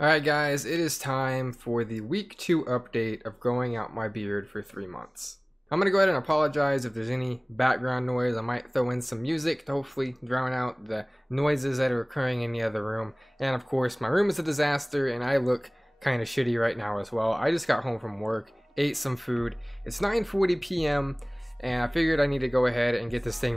Alright guys, it is time for the week 2 update of growing out my beard for 3 months. I'm going to go ahead and apologize if there's any background noise. I might throw in some music to hopefully drown out the noises that are occurring in the other room. And of course, my room is a disaster and I look kind of shitty right now as well. I just got home from work, ate some food. It's 9.40 p.m. and I figured I need to go ahead and get this thing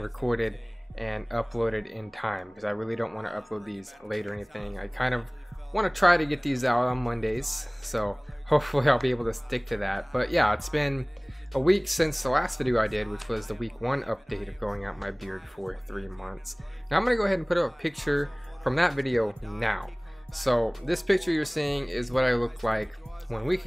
recorded and uploaded in time because I really don't want to upload these late or anything. I kind of want to try to get these out on Mondays, so hopefully I'll be able to stick to that. But yeah, it's been a week since the last video I did, which was the week one update of going out my beard for three months. Now I'm going to go ahead and put up a picture from that video now. So this picture you're seeing is what I looked like one week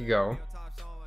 ago,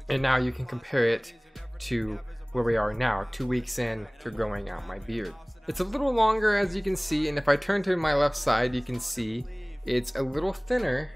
and now you can compare it to where we are now, two weeks in to growing out my beard. It's a little longer as you can see, and if I turn to my left side, you can see it's a little thinner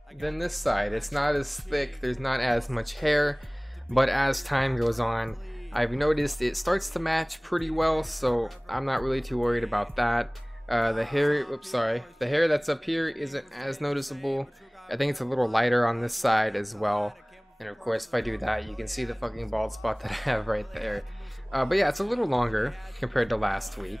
than this side. It's not as thick, there's not as much hair, but as time goes on, I've noticed it starts to match pretty well, so I'm not really too worried about that. Uh, the hair, oops, sorry, the hair that's up here isn't as noticeable. I think it's a little lighter on this side as well. And of course, if I do that, you can see the fucking bald spot that I have right there. Uh, but yeah, it's a little longer compared to last week.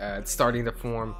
Uh, it's starting to form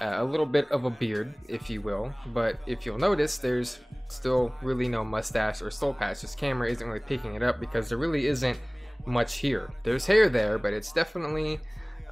uh, a little bit of a beard, if you will. But if you'll notice, there's still really no mustache or soul patch. This camera isn't really picking it up because there really isn't much here. There's hair there, but it's definitely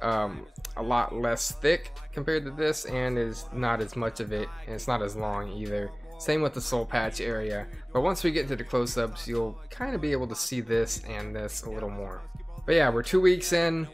um, a lot less thick compared to this and is not as much of it and it's not as long either. Same with the soul patch area, but once we get to the close-ups, you'll kind of be able to see this and this a little more. But yeah, we're two weeks in,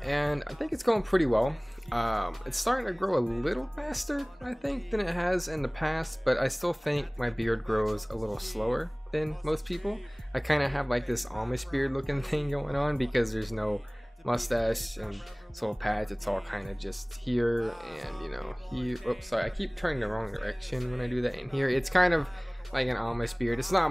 and I think it's going pretty well. Um, it's starting to grow a little faster, I think, than it has in the past, but I still think my beard grows a little slower than most people. I kind of have like this Amish beard looking thing going on because there's no mustache and soul patch. It's all kind of just here and, you know, here. Oops, sorry, I keep turning the wrong direction when I do that in here. It's kind of like an Amish beard. It's not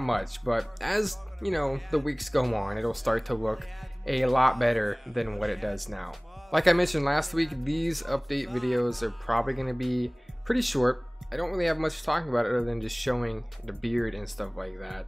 much, but as, you know, the weeks go on, it'll start to look a lot better than what it does now. Like I mentioned last week, these update videos are probably going to be pretty short. I don't really have much to talk about other than just showing the beard and stuff like that.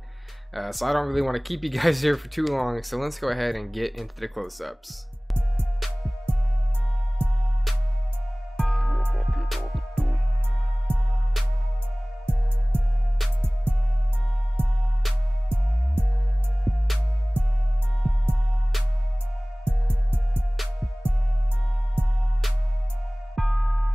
Uh, so I don't really want to keep you guys here for too long, so let's go ahead and get into the close-ups.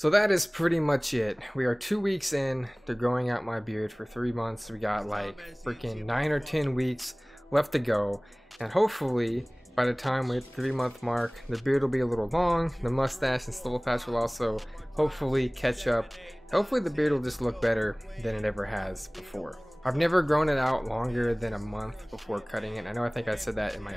So that is pretty much it. We are two weeks in to growing out my beard for three months. We got like freaking nine or 10 weeks left to go. And hopefully by the time we're at the three month mark, the beard will be a little long. The mustache and stubble patch will also hopefully catch up. Hopefully the beard will just look better than it ever has before. I've never grown it out longer than a month before cutting it. I know I think I said that in my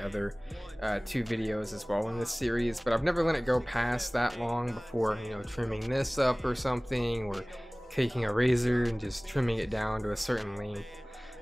other uh, two videos as well in this series, but I've never let it go past that long before, you know, trimming this up or something, or taking a razor and just trimming it down to a certain length.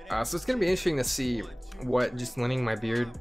Uh, so it's going to be interesting to see what just letting my beard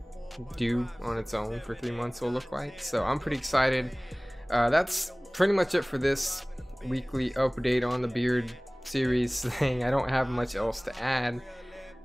do on its own for three months will look like. So I'm pretty excited. Uh, that's pretty much it for this weekly update on the beard series thing. I don't have much else to add.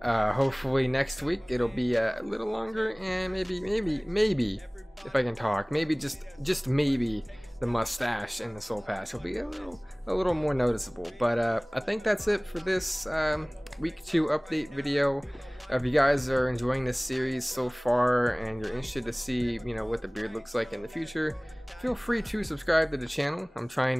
Uh, hopefully next week it'll be a little longer and maybe, maybe, maybe, if I can talk, maybe just, just maybe the mustache and the soul patch will be a little, a little more noticeable. But uh, I think that's it for this um, week two update video. If you guys are enjoying this series so far and you're interested to see, you know, what the beard looks like in the future, feel free to subscribe to the channel. I'm trying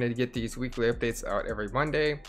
to get these weekly updates out every Monday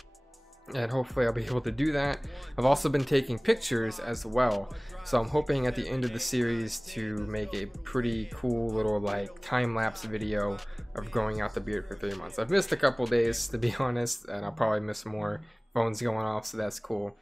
and hopefully I'll be able to do that. I've also been taking pictures as well, so I'm hoping at the end of the series to make a pretty cool little like time-lapse video of growing out the beard for three months. I've missed a couple days to be honest, and I'll probably miss more phones going off, so that's cool.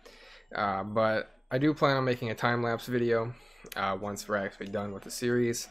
Uh, but I do plan on making a time-lapse video uh, once we're actually done with the series.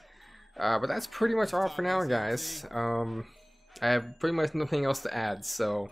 Uh, but that's pretty much all for now, guys. Um, I have pretty much nothing else to add, so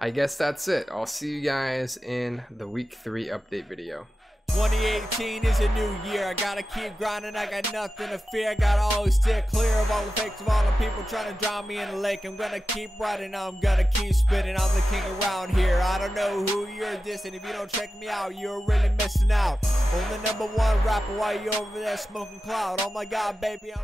I guess that's it. I'll see you guys in the week 3 update video. 2018 is a new year. I gotta keep grinding. I got nothing to fear. I gotta always steer clear of all the fakes of all the people trying to drown me in the lake. I'm gonna keep riding. I'm gonna keep spitting. I'm the king around here. I don't know who you're dissing. If you don't check me out, you're really missing out. On the number one rapper while you over there smoking cloud. Oh my god, baby, I'm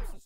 so